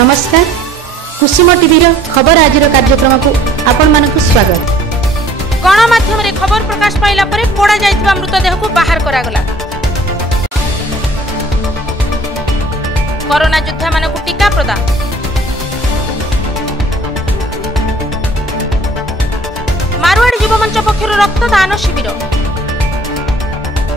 ନମସ୍କାର କୁସୁମ ଟିଭିର ଖବର ଆଜିର କାର୍ଯ୍ୟକ୍ରମକୁ ଆପଣମାନଙ୍କୁ ସ୍ୱାଗତ ଗଣମାଧ୍ୟମରେ ଖବର ପ୍ରକାଶ ପାଇଲା ପରେ ପୋଡ଼ା ଯାଇଥିବା ମୃତଦେହକୁ ବାହାର କରାଗଲା କରୋନା ଯୋଦ୍ଧାମାନଙ୍କୁ ଟିକା ପ୍ରଦାନ ମାରୱାଡ଼ି ଯୁବମଞ୍ଚ ପକ୍ଷରୁ ରକ୍ତଦାନ ଶିବିର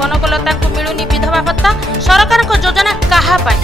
କନକଲତାଙ୍କୁ ମିଳୁନି ବିଧବା ଭତ୍ତା ସରକାରଙ୍କ ଯୋଜନା କାହା ପାଇଁ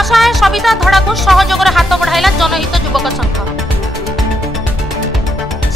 ଅସହାୟ ସବିତା ଧଡ଼ାକୁ ସହଯୋଗର ହାତ ବଢ଼ାଇଲା ଜନହିତ ଯୁବକ ସଂଘ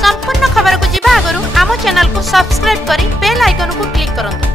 ସମ୍ପୂର୍ଣ୍ଣ ଖବରକୁ ଯିବା ଆଗରୁ ଆମ ଚ୍ୟାନେଲକୁ ସବସ୍କ୍ରାଇବ୍ କରି ବେଲ୍ ଆଇକନକୁ କ୍ଲିକ୍ କରନ୍ତୁ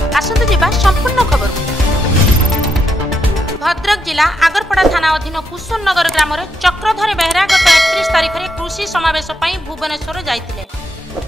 ভদ্রক জেলা আগরপড়া থানা অধীন কুসুনগর গ্রামের চক্রধর বেহরা গত একত্রিশ তারিখে কৃষি সমাবেশ পাই ভুবনেশ্বর যাই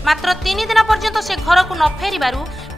মাত্র তিন দিন পর্যন্ত সে ঘরক নফেরবার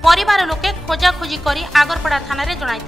পরিবার লোকে খোঁজাখোঁজি করে আগরপড়া থানার জনাই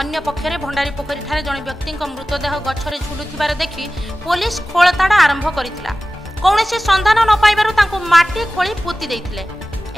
অন্য পক্ষে ভণ্ডারী পোখরীঠার জন ব্যক্তি মৃতদেহ গছরে ঝুলুবার দেখি পুলিশ খোলতাড়া আরম্ভ করেছিল কৌশি সন্ধান নপাইবার তাঁকু মাটি খোলি পোতি দিয়ে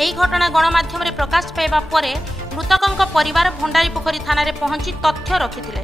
এই ঘটনা গণমাধ্যমে প্রকাশ পাইবা পরে মৃতকঙ্ পরিবার ভণ্ডারীপোখরী থানায় পৌঁছি তথ্য রক্ষিলে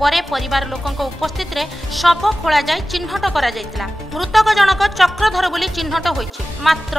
ପରେ ପରିବାର ଲୋକଙ୍କ ଉପସ୍ଥିତିରେ ଶବ ଖୋଳାଯାଇ ଚିହ୍ନଟ କରାଯାଇଥିଲା ମୃତକ ଜଣକ ଚକ୍ରଧର ବୋଲି ଚିହ୍ନଟ ହୋଇଛି ମାତ୍ର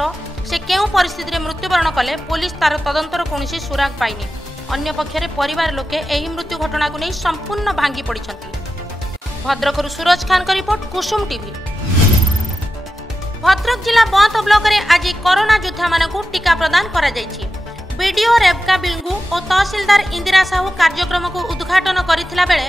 ସେ କେଉଁ ପରିସ୍ଥିତିରେ ମୃତ୍ୟୁବରଣ କଲେ ପୋଲିସ ତାର ତଦନ୍ତର କୌଣସି ସୁରାଗ ପାଇନି ଅନ୍ୟପକ୍ଷରେ ପରିବାର ଲୋକେ ଏହି ମୃତ୍ୟୁ ଘଟଣାକୁ ନେଇ ସମ୍ପୂର୍ଣ୍ଣ ଭାଙ୍ଗି ପଡ଼ିଛନ୍ତି ଭଦ୍ରକରୁ ସୁରଜ ଖାନଙ୍କ ରିପୋର୍ଟ କୁସୁମ ଟିଭି ଭଦ୍ରକ ଜିଲ୍ଲା ବନ୍ତ ବ୍ଲକରେ ଆଜି କରୋନା ଯୋଦ୍ଧାମାନଙ୍କୁ ଟିକା ପ୍ରଦାନ କରାଯାଇଛି ବିଡିଓ ରେବକା ବିଙ୍ଗୁ ଓ ତହସିଲଦାର ଇନ୍ଦିରା ସାହୁ କାର୍ଯ୍ୟକ୍ରମକୁ ଉଦ୍ଘାଟନ କରିଥିଲା ବେଳେ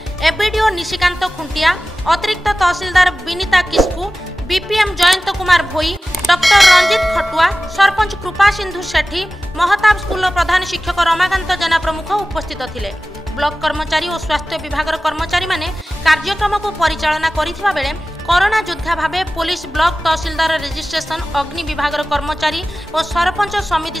ଏବିଡିଓ ନିଶିକାନ୍ତ ଖୁଣ୍ଟିଆ ଅତିରିକ୍ତ ତହସିଲଦାର ବିନିତା କିସ୍କୁ ବିପିଏମ୍ ଜୟନ୍ତ କୁମାର ଭୋଇ ଡକ୍ଟର ରଞ୍ଜିତ ଖଟୁଆ ସରପଞ୍ଚ କୃପା ସିନ୍ଧୁ ସେଠୀ ମହତାବ ସ୍କୁଲର ପ୍ରଧାନ ଶିକ୍ଷକ ରମାକାନ୍ତ ଜେନା ପ୍ରମୁଖ ଉପସ୍ଥିତ ଥିଲେ ବ୍ଲକ କର୍ମଚାରୀ ଓ ସ୍ୱାସ୍ଥ୍ୟ ବିଭାଗର କର୍ମଚାରୀମାନେ କାର୍ଯ୍ୟକ୍ରମକୁ ପରିଚାଳନା କରିଥିବା ବେଳେ କରୋନା ଯୋଦ୍ଧା ଭାବେ ପୋଲିସ ବ୍ଲକ ତହସିଲଦାର ରେଜିଷ୍ଟ୍ରେସନ ଅଗ୍ନି ବିଭାଗର କର୍ମଚାରୀ ଓ ସରପଞ୍ଚ ସମିତି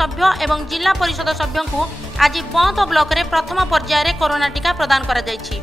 ସଭ୍ୟ ଏବଂ ଜିଲ୍ଲା ପରିଷଦ ସଭ୍ୟଙ୍କୁ ଆଜି ବନ୍ଦ ବ୍ଲକରେ ପ୍ରଥମ ପର୍ଯ୍ୟାୟରେ କରୋନା ଟିକା ପ୍ରଦାନ କରାଯାଇଛି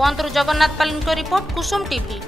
ବନ୍ଦରୁ ଜଗନ୍ନାଥ ପାଲିଙ୍କ ରିପୋର୍ଟ କୁସୁମ ଟିଭି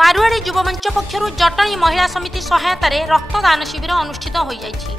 ମାରୁଆଡ଼ି ଯୁବମଞ୍ଚ ପକ୍ଷରୁ ଜଟଣୀ ମହିଳା ସମିତି ସହାୟତାରେ ରକ୍ତଦାନ ଶିବିର ଅନୁଷ୍ଠିତ ହୋଇଯାଇଛି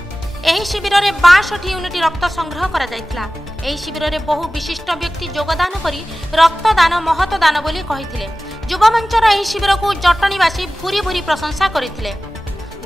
ଏହି ଶିବିରରେ ବାଷଠି ୟୁନିଟ୍ ରକ୍ତ ସଂଗ୍ରହ କରାଯାଇଥିଲା ଏହି ଶିବିରରେ ବହୁ ବିଶିଷ୍ଟ ବ୍ୟକ୍ତି ଯୋଗଦାନ କରି ରକ୍ତଦାନ ମହତଦାନ ବୋଲି କହିଥିଲେ ଯୁବମଞ୍ଚର ଏହି ଶିବିରକୁ ଜଟଣୀବାସୀ ଭୁରି ଭୁରି ପ୍ରଶଂସା କରିଥିଲେ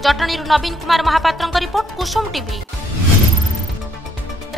ଜଟଣୀରୁ ନବୀନ କୁମାର ମହାପାତ୍ରଙ୍କ ରିପୋର୍ଟ କୁସୁମ ଟିଭି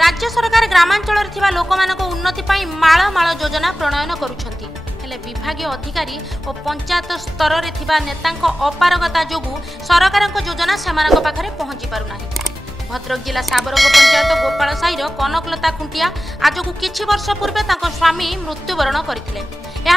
ରାଜ୍ୟ ସରକାର ଗ୍ରାମାଞ୍ଚଳରେ ଥିବା ଲୋକମାନଙ୍କ ଉନ୍ନତି ପାଇଁ ମାଳ ମାଳ ଯୋଜନା ପ୍ରଣୟନ କରୁଛନ୍ତି ହେଲେ ବିଭାଗୀୟ ଅଧିକାରୀ ଓ ପଞ୍ଚାୟତ ସ୍ତରରେ ଥିବା ନେତାଙ୍କ ଅପାରଗତା ଯୋଗୁଁ ସରକାରଙ୍କ ଯୋଜନା ସେମାନଙ୍କ ପାଖରେ ପହଞ୍ଚି ପାରୁନାହିଁ ভদ্রক জেলা সাবরঙ্গ পঞ্চায়েত গোপাল সাহি কনকলতা খুঁটিয়া আজকু কিছু বর্ষ পূর্বে তাঁর স্বামী মৃত্যুবরণ করে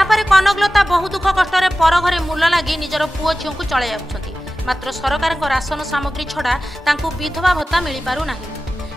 এপরে কনকলতা বহু দুঃখ কষ্টরে পরঘরে মূল লাগি নিজের পুয় ঝিউকে চলাই আসুচার মাত্র সরকারଙ୍କ রাশন সামগ্রী ছড়া তাঁকু বিধবা ভত্তা মিপার না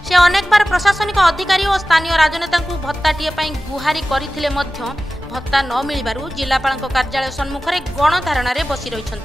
সে অনেকবার প্রশাসনিক অধিকারী ও স্থানীয় রাজনেতাঙ্কু ভত্তাটিয়ে পাই গুহারি করে ভত্তা ন মিবার জেলাপাল কার্যালয় সম্মুখে গণধারণার বসি রয়েছেন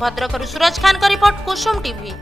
ভদ্রকর সুরজ খান রিপোর্ট কুসুম টিভি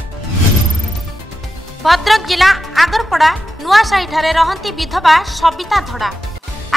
ভদ্রক জেলা আগরপড়া নুয়াশাহী ঠারে রহতি বিধবা সবিতা ধড়া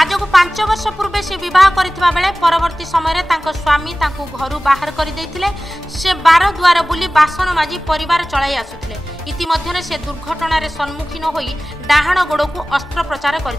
আজকু পাঁচ বর্ষ পূর্বে সে বিবাহ করিথিবা বেড়ে পরবর্তী সময়ে তাঁর স্বামী তাঙ্কু ঘর বাহার করে দেইথিলে সে বার দুয়ার বুলি বাসন মাজি পরিবার চলাই আসুলে ইতিমধ্যে সে দুর্ঘটনার সম্মুখীন হয়ে ডাহাণ গোড়ক অস্ত্রোপচার করে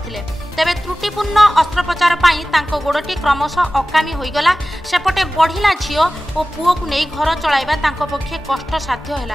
তবে ত্রুটিপূর্ণ অস্ত্রোপচার পাই তাঙ্ক গোড়টি ক্রমশ অকামি হয়েগলা সেপটে বড়িলা ঝিও ও পুয়কু নেই ঘর চলাইবা তাঙ্ক পক্ষে কষ্টসাধ্য হল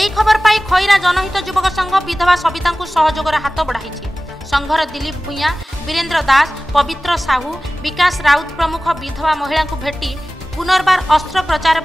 এই খবর পাই খৈরা জনহিত যুবক সংঘ বিধবা সবিতা সহযোগের হাত বড়াইছে সংঘর দিলীপ ভূঁয়া বীরেন্দ্র দাস পবিত্র সাহু বিকাশ রাউত প্রমুখ বিধবা মহিলা ভেটি পুনর্বার অস্ত্রোপচার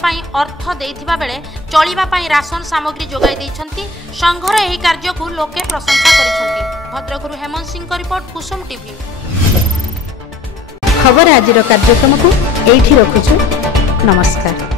অর্থ দিয়ে বেড়ে চলিবা রাসন সামগ্রী যোগাই দিয়েছেন সংঘর এই কার্যক লোকে প্রশংসা করেছেন ভদ্রকর হেমন্ত সিং রিপোর্ট কুসুম টিভি খবর আজ কার্যক্রম এইটি রখুছু নমস্কার